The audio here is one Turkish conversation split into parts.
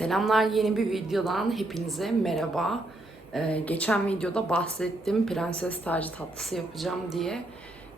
Selamlar yeni bir videodan hepinize merhaba. Ee, geçen videoda bahsettim prenses tacı tatlısı yapacağım diye.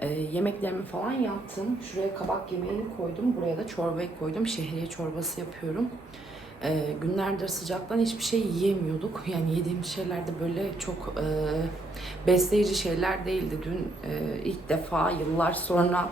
Ee, yemeklerimi falan yaptım. Şuraya kabak yemeğini koydum. Buraya da çorbayı koydum. Şehriye çorbası yapıyorum. Ee, günlerdir sıcaktan hiçbir şey yiyemiyorduk. Yani yediğimiz şeyler de böyle çok e, besleyici şeyler değildi. Dün e, ilk defa yıllar sonra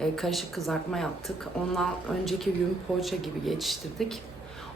e, karışık kızartma yaptık. Ondan önceki gün poğaça gibi geçiştirdik.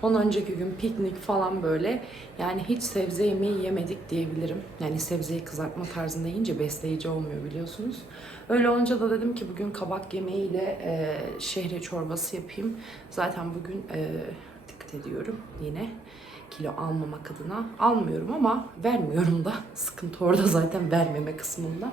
Ondan önceki gün piknik falan böyle. Yani hiç sebze yemeği yemedik diyebilirim. Yani sebzeyi kızartma tarzında yiyince besleyici olmuyor biliyorsunuz. Öyle olunca da dedim ki bugün kabak yemeğiyle e, şehre çorbası yapayım. Zaten bugün e, dikkat ediyorum yine kilo almamak adına. Almıyorum ama vermiyorum da. Sıkıntı orada zaten vermeme kısmında.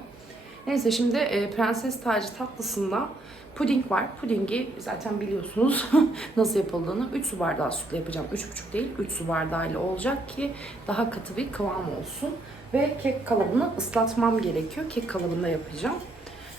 Neyse şimdi e, prenses tacı tatlısında puding var. Pudingi zaten biliyorsunuz nasıl yapıldığını. 3 su bardağı sütle yapacağım. 3,5 değil 3 su bardağıyla olacak ki daha katı bir kıvam olsun. Ve kek kalıbını ıslatmam gerekiyor. Kek kalıbında yapacağım.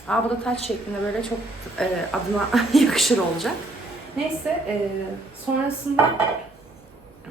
Aa, bu da taç şeklinde böyle çok e, adına yakışır olacak. Neyse e, sonrasında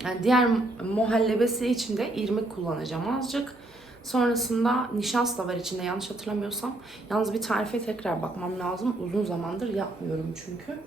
yani diğer muhallebesi için de irmik kullanacağım azıcık. Sonrasında nişasta var içinde yanlış hatırlamıyorsam. Yalnız bir tarife tekrar bakmam lazım. Uzun zamandır yapmıyorum çünkü.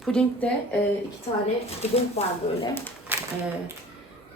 Pudingde e, iki tane puding var böyle. E,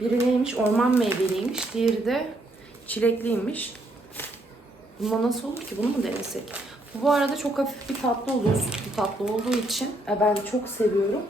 biri neymiş? Orman meyveliymiş. Diğeri de çilekliymiş. Buna nasıl olur ki? Bunu mu denesek? Bu arada çok hafif bir tatlı oluyor. Sütlü tatlı olduğu için e, ben çok seviyorum.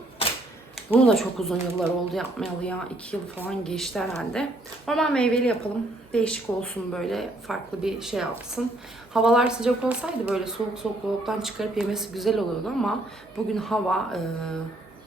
Bunu da çok uzun yıllar oldu yapmayalı ya. iki yıl falan geçti herhalde. Normal meyveli yapalım. Değişik olsun böyle. Farklı bir şey yapsın. Havalar sıcak olsaydı böyle soğuk soğuk dolaptan çıkarıp yemesi güzel oluyordu ama bugün hava e,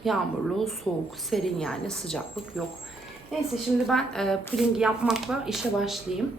yağmurlu, soğuk, serin yani sıcaklık yok. Neyse şimdi ben e, pudingi yapmakla işe başlayayım.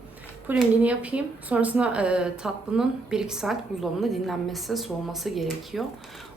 Pudingini yapayım. Sonrasında e, tatlının 1-2 saat buzdolabında dinlenmesi, soğuması gerekiyor.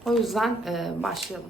O yüzden e, başlayalım.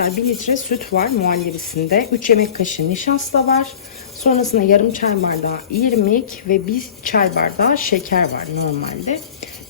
arkadaşlar 1 litre süt var muhallebisinde. 3 yemek kaşığı nişasta var. Sonrasında yarım çay bardağı irmik ve bir çay bardağı şeker var normalde.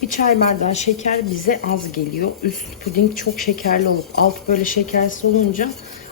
Bir çay bardağı şeker bize az geliyor. Üst puding çok şekerli olup alt böyle şekersiz olunca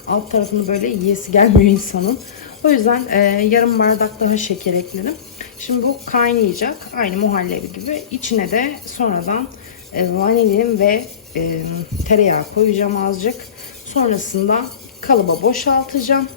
alt tarafını böyle yiyesi gelmiyor insanın. O yüzden e, yarım bardak daha şeker ekledim. Şimdi bu kaynayacak. Aynı muhallebi gibi. İçine de sonradan e, vanilin ve e, tereyağı koyacağım azıcık. Sonrasında kalıba boşaltacağım.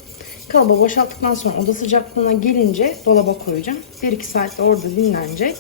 Kalıba boşalttıktan sonra oda sıcaklığına gelince dolaba koyacağım. 1-2 saat de orada dinlenecek.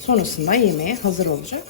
Sonrasında yemeğe hazır olacak.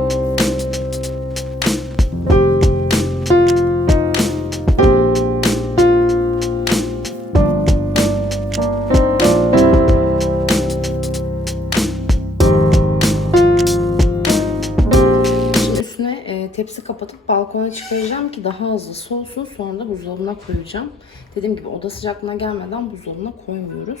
Tepsi kapatıp balkona çıkaracağım ki daha hızlı soğusun. Sonra da buzdolabına koyacağım. Dediğim gibi oda sıcaklığına gelmeden buzdolabına koymuyoruz.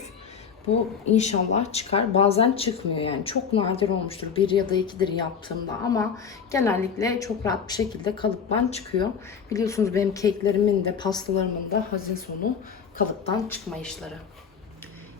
Bu inşallah çıkar. Bazen çıkmıyor yani. Çok nadir olmuştur. Bir ya da ikidir yaptığımda ama genellikle çok rahat bir şekilde kalıptan çıkıyor. Biliyorsunuz benim keklerimin de pastalarımın da hazin sonu kalıptan çıkma işleri.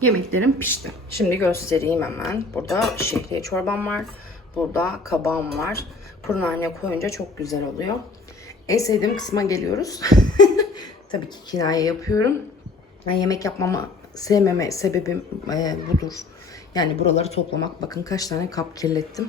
Yemeklerim pişti. Şimdi göstereyim hemen. Burada şehriye çorbam var. Burada kabağım var. Kuru nane koyunca çok güzel oluyor. En sevdiğim kısma geliyoruz. Tabii ki kinaye yapıyorum. Yani yemek yapmamı sevmeme sebebim e, budur. Yani buraları toplamak. Bakın kaç tane kap kirlettim.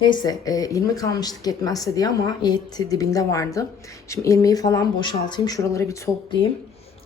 Neyse e, ilmek almıştık yetmezse diye ama yetti dibinde vardı. Şimdi ilmeği falan boşaltayım. Şuraları bir toplayayım.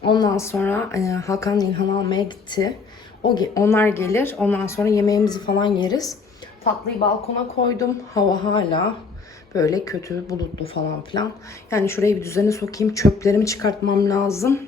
Ondan sonra e, Hakan İlhan almaya gitti. O onlar gelir. Ondan sonra yemeğimizi falan yeriz. Tatlıyı balkona koydum. Hava hala böyle kötü, bulutlu falan filan. Yani şurayı bir düzene sokayım. Çöplerimi çıkartmam lazım.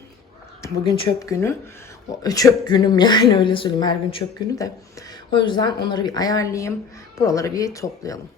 Bugün çöp günü. Çöp günüm yani öyle söyleyeyim. Her gün çöp günü de. O yüzden onları bir ayarlayayım. Buraları bir toplayalım.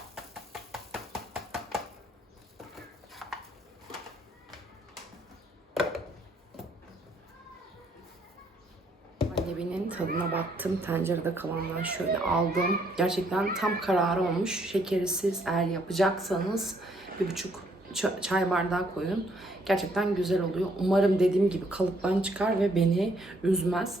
Lebinin tadına baktım. Tencerede kalandan şöyle aldım. Gerçekten tam kararı olmuş. Şekerisiz eğer yapacaksanız bir buçuk ça- çay bardağı koyun. Gerçekten güzel oluyor. Umarım dediğim gibi kalıptan çıkar ve beni üzmez.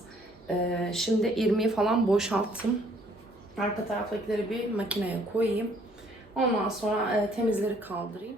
Ee, şimdi irmiği falan boşalttım. Arka taraftakileri bir makineye koyayım. Ondan sonra e, temizleri kaldırayım.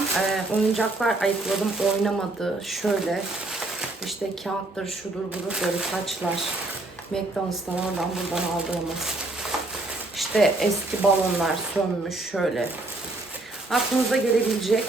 Odasından e, oyuncaklar ayıkladım. Oynamadı. Şöyle işte kağıttır, şudur budur böyle saçlar. McDonald's'tan oradan buradan aldığımız. İşte eski balonlar sönmüş şöyle. Aklınıza gelebilecek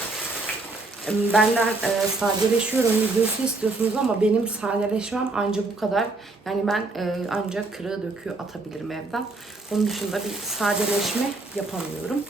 Benden e, sadeleşiyorum videosu istiyorsunuz ama benim sadeleşmem ancak bu kadar. Yani ben e, ancak kırığı döküyor atabilirim evden. Onun dışında bir sadeleşme yapamıyorum.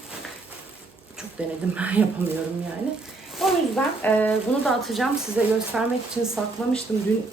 Çok denedim yapamıyorum yani. O yüzden e, bunu da atacağım size göstermek için saklamıştım. Dün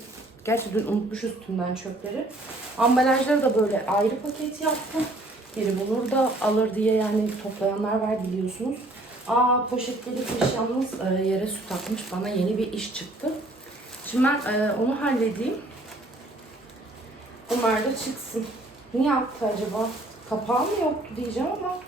gerçi dün unutmuşuz tümden çöpleri. Ambalajları da böyle ayrı paket yaptım. Biri bulur da alır diye yani toplayanlar var biliyorsunuz. Aa poşetleri kış yalnız e, yere su takmış. Bana yeni bir iş çıktı. Şimdi ben e, onu halledeyim. Bunlar da çıksın. Niye attı acaba? Kapağı mı yoktu diyeceğim ama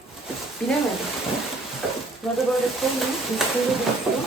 bilemedim. Bunları da böyle koyayım. Üstüne dursun.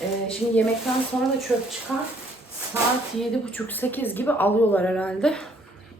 E, şimdi yemekten sonra da çöp çıkar. Saat 7.30-8 gibi alıyorlar herhalde.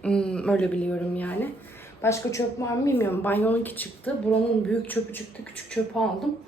Hmm, öyle biliyorum yani. Başka çöp var mı bilmiyorum. Banyonunki çıktı. Buranın büyük çöpü çıktı. Küçük çöpü aldım.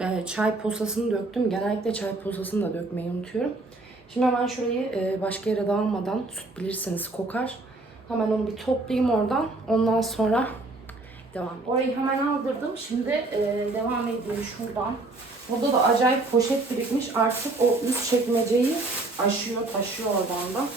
Ee, çay posasını döktüm. Genellikle çay posasını da dökmeyi unutuyorum. Şimdi hemen şurayı e, başka yere dağılmadan süt bilirsiniz kokar. Hemen onu bir toplayayım oradan. Ondan sonra devam. Orayı hemen aldırdım. Şimdi e, devam edeyim şuradan. Burada da acayip poşet birikmiş. Artık o üst çekmeceyi aşıyor, taşıyor oradan da.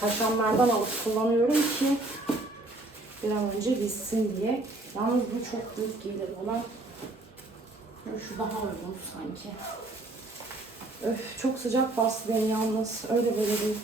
Taşanlardan alıp kullanıyorum ki bir an önce bitsin diye. Yalnız bu çok büyük gelir bana. Şu daha uygun sanki. Öf çok sıcak bastı beni yalnız. Öyle böyle değil.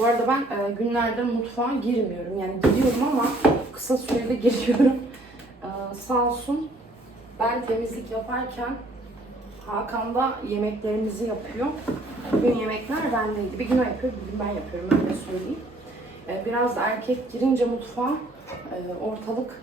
Bu arada ben e, günlerdir mutfağa girmiyorum. Yani giriyorum ama kısa sürede giriyorum. E, sağ olsun ben temizlik yaparken Hakan da yemeklerimizi yapıyor. Bugün yemekler bendeydi. Bir gün o yapıyor, bir gün ben yapıyorum öyle söyleyeyim. Ee, Biraz erkek girince mutfağa e, ortalık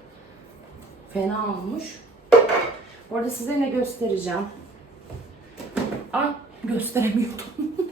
fena olmuş. Bu arada size ne göstereceğim? Ay gösteremiyordum.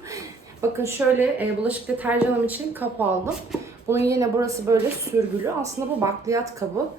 Bakın şöyle e, bulaşık deterjanım için kap aldım. Bunun yine burası böyle sürgülü. Aslında bu bakliyat kabı.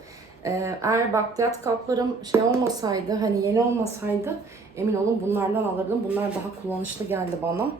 Ee, eğer bakliyat kaplarım şey olmasaydı, hani yeni olmasaydı emin olun bunlardan alırdım. Bunlar daha kullanışlı geldi bana.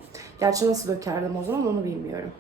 Gerçi nasıl dökerdim o zaman onu bilmiyorum.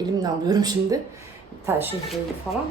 Elimle alıyorum şimdi. Tel şehriyeyi falan.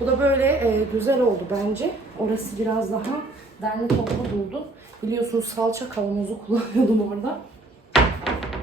Bu da böyle e, güzel oldu bence. Orası biraz daha derli toplu durdu. Biliyorsunuz salça kavanozu kullanıyordum orada.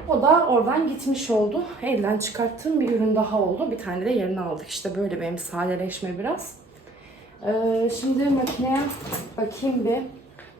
O da oradan gitmiş oldu. Elden çıkarttığım bir ürün daha oldu. Bir tane de yerine aldık. İşte böyle benim sadeleşme biraz. Ee, şimdi makineye bakayım bir.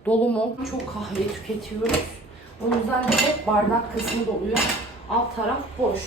Dolu mu? Çok kahve tüketiyoruz. O yüzden de hep bardak kısmı doluyor. Alt taraf boş.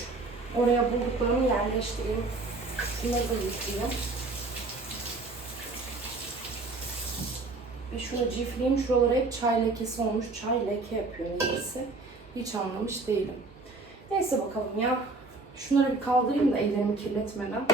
Oraya bulduklarımı yerleştireyim. Şunları da yıkayayım. Ve şunu cifleyeyim. Şuralara hep çay lekesi olmuş. Çay leke yapıyor neyse. Hiç anlamış değilim. Neyse bakalım ya. Şunları bir kaldırayım da ellerimi kirletmeden.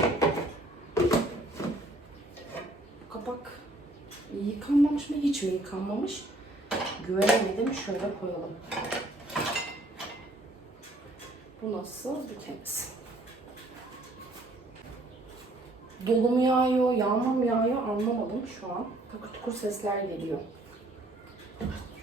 Kapak yıkanmamış mı? Hiç mi yıkanmamış? Güvenemedim. Şöyle koyalım. Bu nasıl? Bu temiz. Dolu mu yağıyor, yağma mı yağıyor anlamadım şu an. Takır tukur sesler geliyor.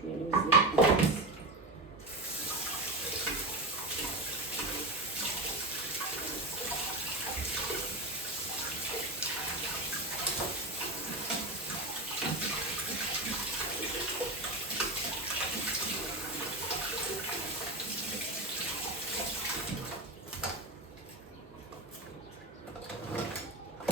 Şu elimizi yıkayacağız.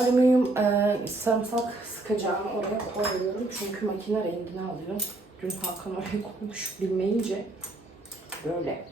Alüminyum e, sıkacağımı oraya koyuyorum. Çünkü makine rengini alıyor. Dün Hakan oraya koymuş bilmeyince böyle.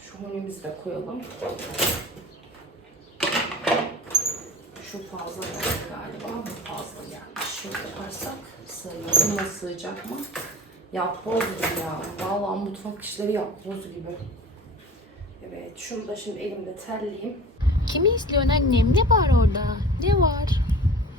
Şu honimizi de koyalım. Şu fazla geldi galiba. Bu fazla gelmiş. Şöyle yaparsak sığıyor. Buna sığacak mı? Yapboz gibi ya. Vallahi mutfak işleri yapboz gibi. Evet, şunu da şimdi elimde telleyeyim. Kimi izliyorsun annem? Ne var orada? Ne var?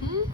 Hı?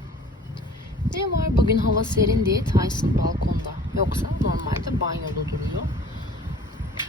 Ne var? Bugün hava serin diye Tyson balkonda. Yoksa normalde banyoda duruyor.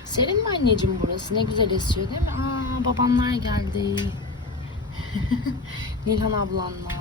Serin mi anneciğim burası? Ne güzel esiyor değil mi? Aa babamlar geldi. Nilhan ablanla.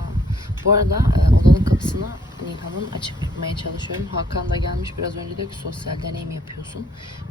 Bu arada e, odanın kapısını Nilhan'ın açıp tutmaya çalışıyorum. Hakan da gelmiş biraz önce diyor ki sosyal deneyim yapıyorsun.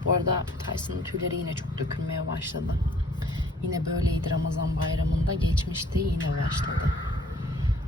Bu arada Tyson'ın tüyleri yine çok dökülmeye başladı. Yine böyleydi Ramazan bayramında geçmişti yine başladı.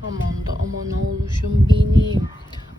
Aman da aman oğluşum benim.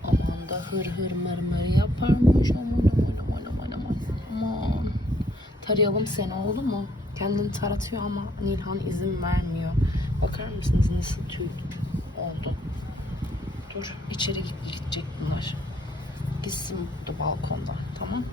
Aman da hır hır mır mır yaparmış. Aman aman aman aman aman. Aman. Tarayalım seni oldu mu? Kendini taratıyor ama Nilhan izin vermiyor. Bakar mısınız nasıl tüy oldu? Dur içeri gidecek bunlar. Gitsin burada balkonda tamam.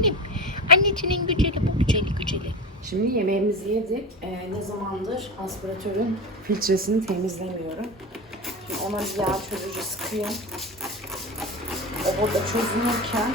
Gücüm benim. Annecinin güceli bu güceli güceli. Şimdi yemeğimizi yedik. Ee, ne zamandır aspiratörün filtresini temizlemiyorum. Şimdi ona bir yağ çözücü sıkayım. O burada çözünürken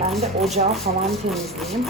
ben de ocağı falan temizleyeyim.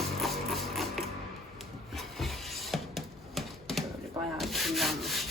Şöyle bayağı kirlenmiş.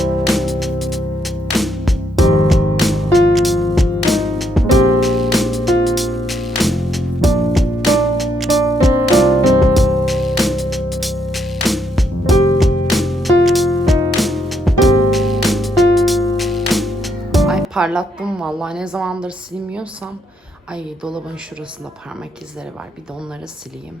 Parlattım vallahi ne zamandır silmiyorsam. Ay dolabın şurasında parmak izleri var. Bir de onları sileyim.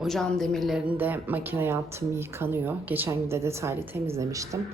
Ocağın demirlerinde makineye attım yıkanıyor. Geçen gün de detaylı temizlemiştim.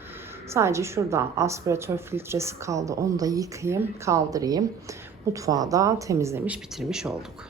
Sadece şurada aspiratör filtresi kaldı. Onu da yıkayayım, kaldırayım. Mutfağı da temizlemiş, bitirmiş olduk.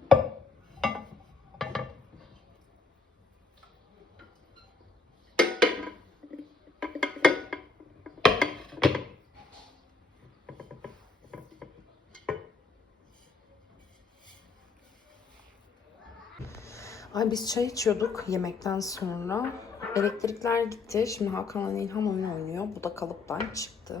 Ay biz çay içiyorduk yemekten sonra. Elektrikler gitti. Şimdi Hakan'la İlham oyun oynuyor. Bu da kalıptan çıktı.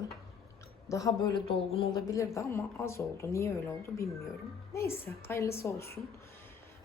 Daha böyle dolgun olabilirdi ama az oldu. Niye öyle oldu bilmiyorum. Neyse hayırlısı olsun.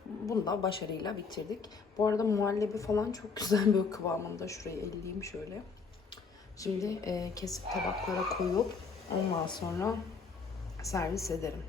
Bunu da başarıyla bitirdik. Bu arada muhallebi falan çok güzel böyle kıvamında. Şurayı elleyeyim şöyle. Şimdi e, kesip tabaklara koyup ondan sonra servis ederim.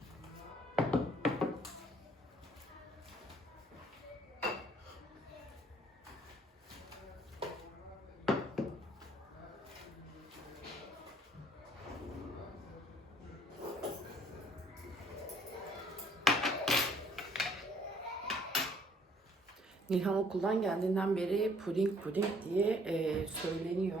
Nilhan okuldan geldiğinden beri puding puding diye e, söyleniyor.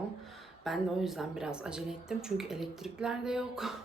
Ben de o yüzden biraz acele ettim. Çünkü elektrikler de yok.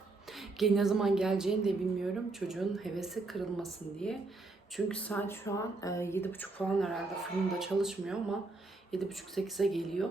Ne zaman geleceğini de bilmiyorum. Çocuğun hevesi kırılmasın diye. Çünkü saat şu an e, 7.30 falan herhalde fırında çalışmıyor ama 7.30-8'e geliyor.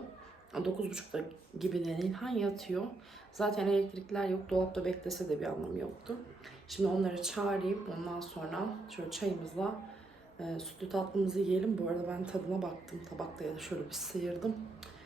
9.30'da gibi de Nilhan yatıyor. Zaten elektrikler yok. Dolapta beklese de bir anlamı yoktu. Şimdi onları çağırayım. Ondan sonra şöyle çayımızla e, sütlü tatlımızı yiyelim. Bu arada ben tadına baktım. Tabakta ya da şöyle bir sıyırdım.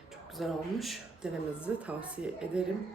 Çok güzel olmuş. Denemenizi tavsiye ederim.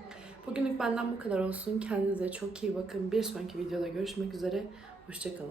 Bugünlük benden bu kadar olsun. Kendinize çok iyi bakın. Bir sonraki videoda görüşmek üzere. Hoşçakalın.